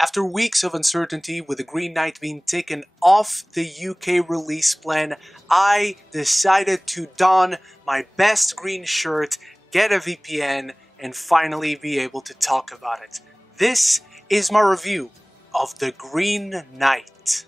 After weeks of uncertainty with the Green Knight being taken off the UK release plan, I decided to don my best green shirt, get a VPN, and finally be able to talk about it. This is my review of The Green Knight.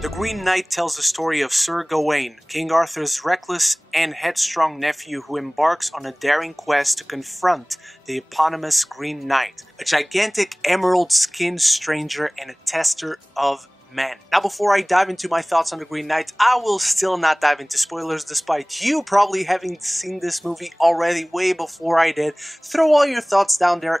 The Green Knight tells the story of Sir Gawain, King Arthur's reckless and headstrong nephew who embarks on a daring quest to confront the eponymous Green Knight, a gigantic emerald skinned stranger and a tester of men. Now, before I dive into my thoughts on The Green Knight, I will still not dive into spoilers despite you probably having seen this movie already way before I did. Throw all your thoughts down there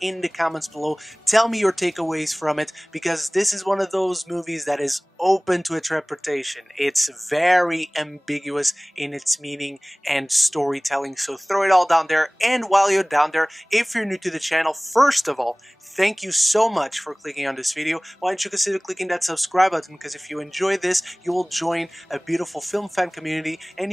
in the comments below. Tell me your takeaways from it because this is one of those movies that is open to interpretation. It's very ambiguous in its meaning and storytelling, so throw it all down there. And while you're down there, if you're new to the channel, first of all, thank you so much for clicking on this video. Why don't you consider clicking that subscribe button because if you enjoy this, you will join a beautiful film fan community and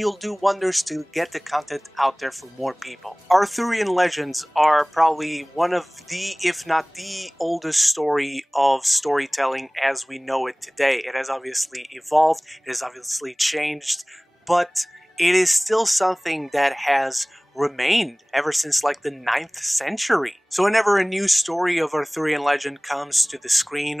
you'll do wonders to get the content out there for more people. Arthurian legends are probably one of the, if not the oldest story of storytelling as we know it today. It has obviously evolved, it has obviously changed, but it is still something that has remained ever since like the 9th century. So whenever a new story of Arthurian legend comes to the screen,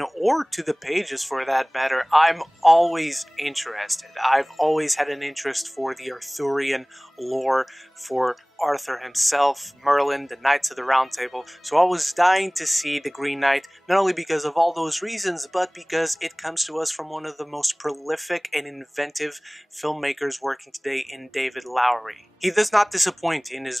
or to the pages for that matter, I'm always interested. I've always had an interest for the Arthurian lore, for Arthur himself, Merlin, the Knights of the Round Table. So I was dying to see The Green Knight, not only because of all those reasons, but because it comes to us from one of the most prolific and inventive filmmakers working today in David Lowery. He does not disappoint in his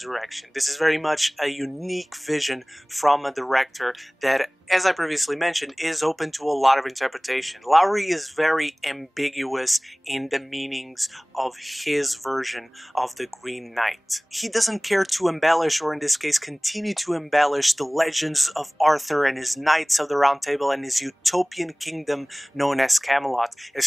direction. This is very much a unique vision from a director that as I previously mentioned, is open to a lot of interpretation. Lowery is very ambiguous in the meanings of his version of the Green Knight. He doesn't care to embellish, or in this case, continue to embellish the legends of Arthur and his Knights of the Round Table and his utopian kingdom known as Camelot. As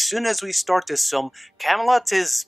soon as we start this film, Camelot is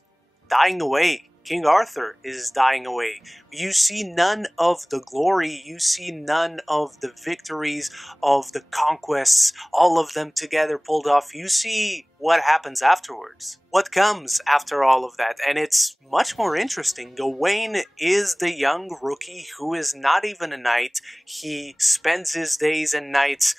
dying away King Arthur is dying away. You see none of the glory, you see none of the victories, of the conquests, all of them together pulled off. You see what happens afterwards. What comes after all of that? And it's much more interesting. Gawain is the young rookie who is not even a knight. He spends his days and nights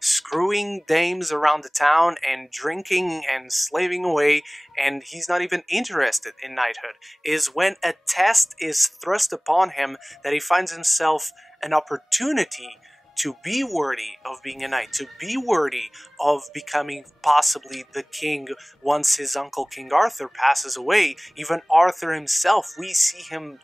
screwing dames around the town and drinking and slaving away, and he's not even interested in knighthood. Is when a test is thrust upon him that he finds himself an opportunity to be worthy of being a knight, to be worthy of becoming possibly the king once his uncle King Arthur passes away. Even Arthur himself, we see him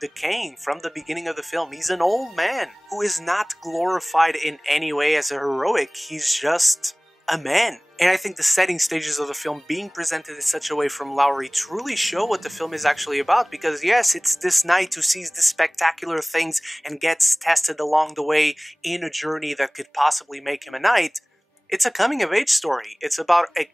decaying from the beginning of the film. He's an old man who is not glorified in any way as a heroic, he's just a man. And I think the setting stages of the film being presented in such a way from Lowery truly show what the film is actually about. Because yes, it's this knight who sees the spectacular things and gets tested along the way in a journey that could possibly make him a knight. It's a coming of age story. It's about a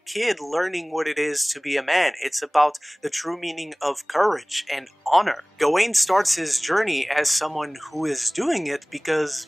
kid learning what it is to be a man. It's about the true meaning of courage and honor. Gawain starts his journey as someone who is doing it because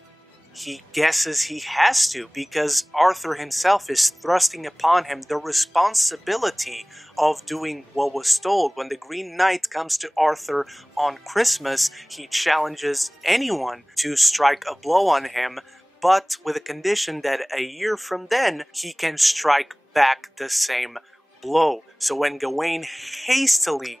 he guesses he has to because Arthur himself is thrusting upon him the responsibility of doing what was told. When the Green Knight comes to Arthur on Christmas, he challenges anyone to strike a blow on him, but with a condition that a year from then he can strike back the same blow. So when Gawain hastily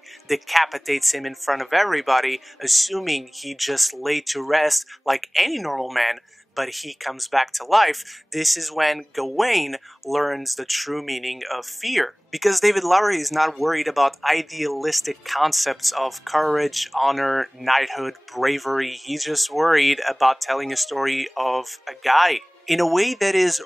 decapitates him in front of everybody, assuming he just lay to rest like any normal man, but he comes back to life, this is when Gawain learns the true meaning of fear. Because David Lowery is not worried about idealistic concepts of courage, honor, knighthood, bravery, he's just worried about telling a story of a guy in a way that is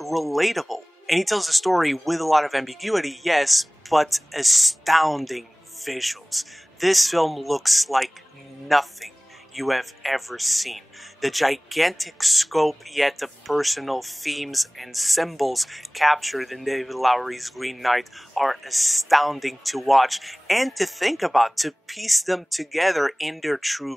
relatable. And he tells the story with a lot of ambiguity, yes, but astounding visuals. This film looks like nothing you have ever seen. The gigantic scope, yet the personal themes and symbols captured in David Lowery's Green Knight are astounding to watch and to think about, to piece them together in their true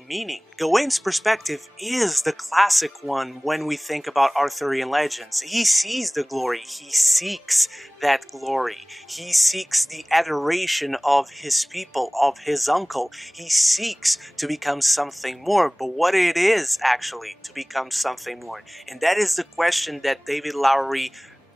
meaning. Gawain's perspective is the classic one when we think about Arthurian legends. He sees the glory, he seeks that glory, he seeks the adoration of his people, of his uncle. He seeks to become something more, but what it is actually to become something more. And that is the question that David Lowery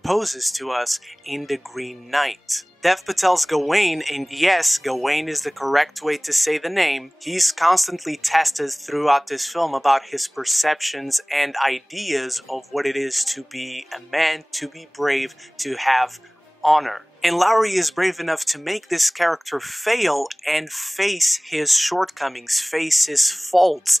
poses to us in The Green Knight. Dev Patel's Gawain, and yes, Gawain is the correct way to say the name, he's constantly tested throughout this film about his perceptions and ideas of what it is to be a man, to be brave, to have honor. And Lowery is brave enough to make this character fail and face his shortcomings, face his faults,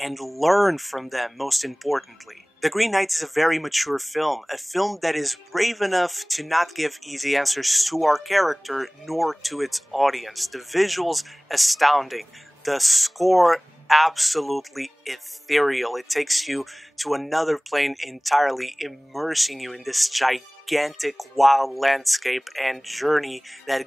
and learn from them, most importantly. The Green Knight is a very mature film, a film that is brave enough to not give easy answers to our character nor to its audience. The visuals astounding, the score absolutely ethereal. It takes you to another plane entirely, immersing you in this gigantic gigantic wild landscape and journey that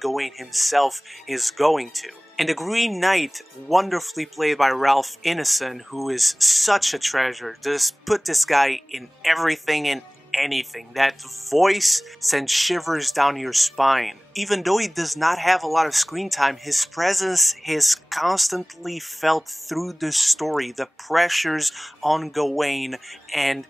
Gawain himself is going to. And the Green Knight, wonderfully played by Ralph Ineson, who is such a treasure, just put this guy in everything and anything. That voice sends shivers down your spine. Even though he does not have a lot of screen time, his presence is constantly felt through the story, the pressures on Gawain and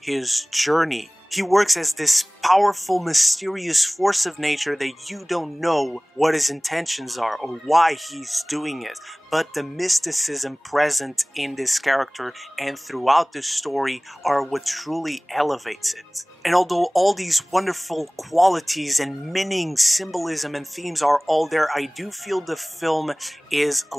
his journey. He works as this powerful, mysterious force of nature that you don't know what his intentions are or why he's doing it. But the mysticism present in this character and throughout the story are what truly elevates it. And although all these wonderful qualities and meaning, symbolism, and themes are all there, I do feel the film is a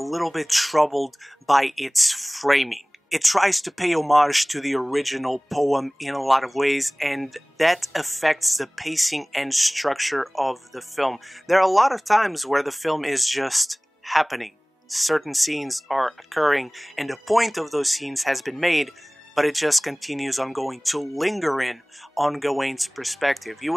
little bit troubled by its framing it tries to pay homage to the original poem in a lot of ways, and that affects the pacing and structure of the film. There are a lot of times where the film is just happening. Certain scenes are occurring, and the point of those scenes has been made, but it just continues on going to linger in on Gawain's perspective. You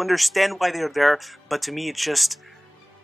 understand why they're there, but to me it just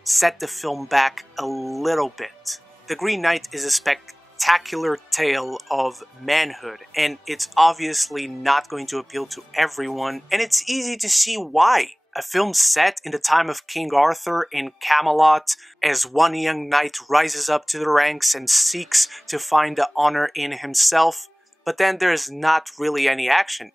set the film back a little bit. The Green Knight is a spectacular spectacular tale of manhood, and it's obviously not going to appeal to everyone, and it's easy to see why. A film set in the time of King Arthur in Camelot, as one young knight rises up to the ranks and seeks to find the honor in himself. But then there's not really any action.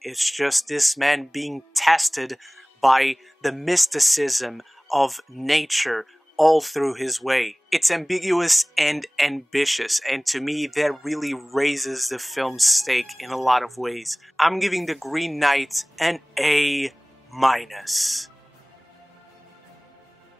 It's just this man being tested by the mysticism of nature, all through his way. It's ambiguous and ambitious, and to me, that really raises the film's stake in a lot of ways. I'm giving The Green Knight an A minus.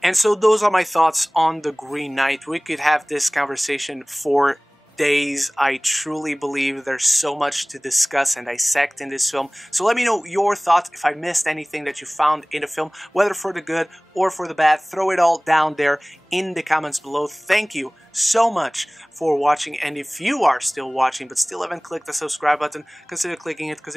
And so those are my thoughts on The Green Knight. We could have this conversation for days. I truly believe there's so much to discuss and dissect in this film. So let me know your thoughts if I missed anything that you found in the film, whether for the good or for the bad. Throw it all down there in the comments below. Thank you so much for watching. And if you are still watching but still haven't clicked the subscribe button, consider clicking it because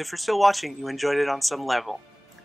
if you're still watching, you enjoyed it on some level.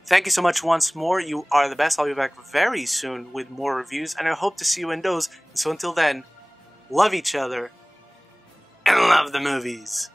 Thank you so much once more. You are the best. I'll be back very soon with more reviews, and I hope to see you in those. So until then, love each other and love the movies.